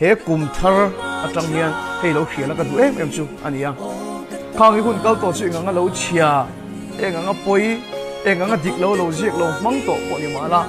he kum thar atang hian hei lo khía là ka du em em chu ania khang hun kal to chu nga lo chia e nga poi e nga dik lo lo jiek lo mang to po ni mala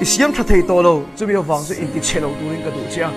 isiam tha thei to lo chu bi wang chu in ti chelo du ring ka du chia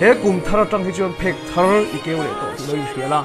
he kum thar atang hi chuan phek thar i ke le to lo là khia la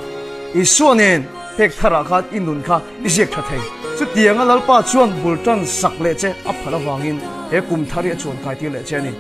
i suanen phek thara khat inun kha i jiek tha thei chu tianga lalpa chuan bultan chứ áp che là vàng wangin he kum thar ya chuan kai ti le che ni